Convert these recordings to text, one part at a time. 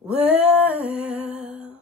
well,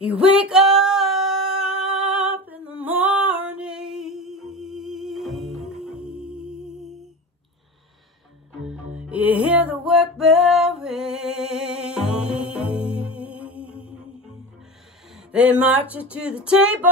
you wake up in the morning, you hear the work bell ring, they march you to the table.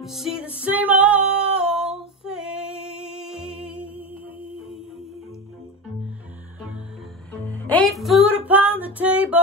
You see the same old thing. Ain't food upon the table.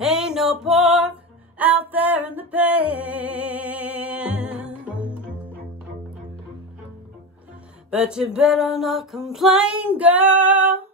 Ain't no pork out there in the pan. But you better not complain, girl.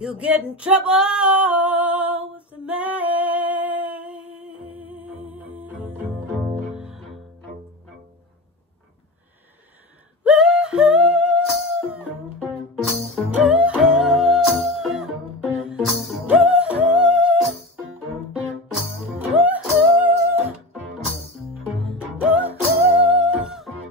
You'll get in trouble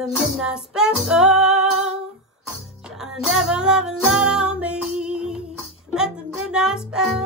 the midnight special shine an ever loving light on me. Let the midnight special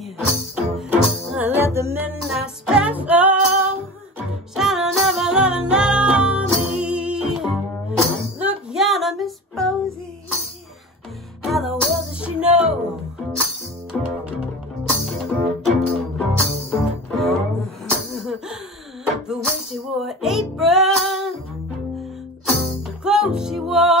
the she wore.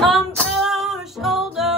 umbrella on her shoulder,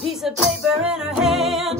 piece of paper in her hand.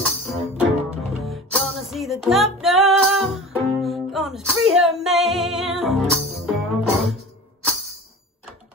Gonna see the governor, gonna free her man.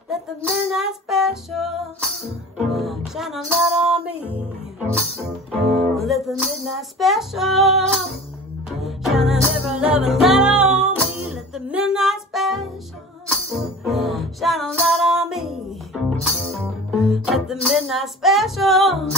Let the midnight special shine a light on me. Let the midnight special shine an ever light on me. Let the midnight special shine a light on me. Let the midnight special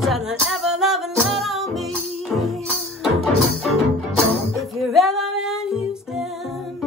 shine an ever loving light on me. If you're ever in Houston,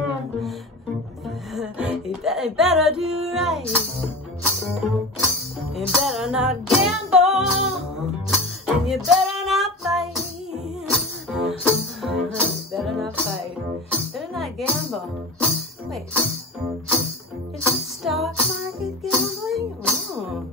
you better, better do right. You better not gamble, and you better gambling?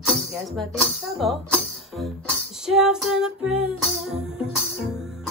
You guys might be in trouble. The sheriff's in the prison.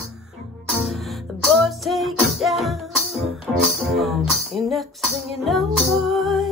The boys take you down. And next thing you know, boys.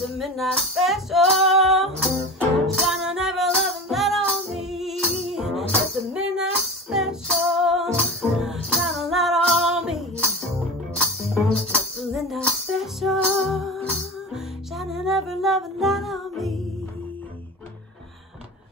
The midnight special, shine an ever loving light on me. At the midnight special, shine a light on me. At the midnight special, shine an ever loving light on me.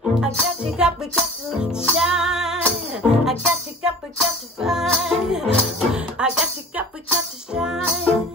I got you, got, we got to shine. I got you, got, we got to find. I got you, got, we got to shine.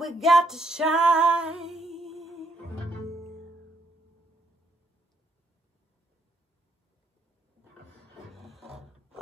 We got to shine.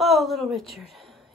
Oh, little Richard,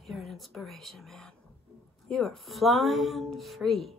you're an inspiration, man. You are flying free.